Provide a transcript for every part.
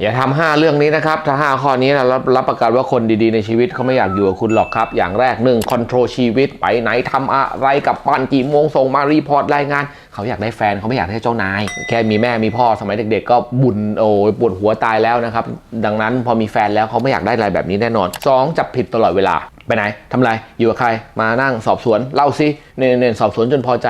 อย่าทำห้าเรื่องนี้นะครับ ถ้าห้าข้อนี้นะรับรับประกันว่าคนดีๆในชีวิตเขาไม่อยากอยู่กับคุณหรอกครับ อย่างแรกหนึ่งคอนโทรลชีวิตไปไหนทำอะไรกับปันกี่โมงส่งมารีพอร์ตรายงาน เขาอยากได้แฟนเขาไม่อยากได้เจ้านาย แค่มีแม่มีพ่อสมัยเด็กๆ ก็บุญโอ้ยปวดหัวตายแล้วนะครับ ดังนั้นพอมีแฟนแล้วเขาไม่อยากได้อะไรแบบนี้แน่นอนสองจับผิดตลอดเวลา ไปไหนทำไรอยู่กับใครมานั่งสอบสวนเล่าซิเน้นสอบสวนจนพอใจ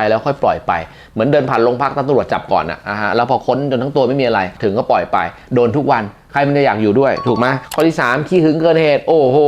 แล้วค่อยปล่อยไป เหมือนเดินผ่านโรงพักตำรวจจับก่อนอะอะฮะแล้วพอค้นจนทั้งตัวไม่มีอะไร ถึงก็ปล่อยไป โดนทุกวัน ใครมันจะอยากอยู่ด้วย ถูกไหมข้อที่ 3 ขี้หึงเกินเหตุ โอ้โห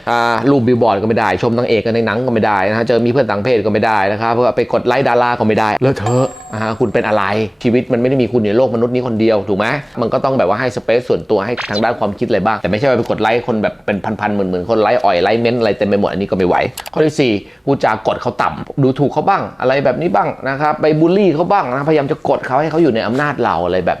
อ่ารูปบิลบอร์ดก็ไม่ได้ ชมนางเอกกันในหนังก็ไม่ได้นะฮะเจอมีเพื่อนต่างเพศก็ไม่ได้นะครับเพื่อไปกดไลค์ดาราก็ไม่ได้เลอะเทอะอ่าฮะคุณเป็นอะไรชีวิตมันไม่ได้มีคุณอยู่ในโลกมนุษย์นี้คนเดียวถูกไหมมันก็ต้องแบบว่าให้สเปซส่วนตัวให้ทางด้านความคิดอะไรบ้างแต่ไม่ใช่ว่าไปกดไลค์คนแบบเป็นพันๆหมื่นๆคนไลค์อ่อยไลค์เม้นต์อะไรเต็มไปหมดอันนี้ก็ไม่ไหว ข้อที่สี่พูดจากดเขาต่ำดูถูกเขาบ้างอะไรแบบนี้บ้างนะครับไปบูลลี่เขาบ้างนะพยายามจะกดเขาให้เขาอยู่ในอำนาจเราอะไรแบบ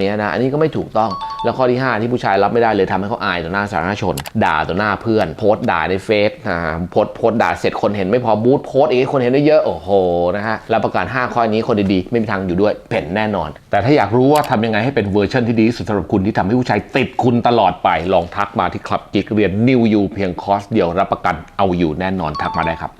นี้นะอันนี้ก็ไม่ถูกต้อง แล้วข้อที่ 5 ที่ผู้ชายรับไม่ได้เลยทำให้เขาอายต่อหน้าสาธารณชน ด่าต่อหน้าเพื่อน โพสต์ด่าในเฟซอ่าโพสต์โพสต์ด่าเสร็จคนเห็นไม่พอบูธโพสต์อีกคนเห็นได้เยอะโอ้โหนะฮะรับประกัน5ข้อนี้คนดีๆไม่มีทางอยู่ด้วยเพ่นแน่นอน แต่ถ้าอยากรู้ว่าทำยังไงให้เป็นเวอร์ชันที่ดีที่สุดสำหรับคุณที่ทำให้ผู้ชายติดคุณตลอดไปลองทักมาที่คลับกิกเรียนนิวยูเพียงคอร์สเดียวรับประกันเอาอยู่แน่นอนทักมาได้ครับ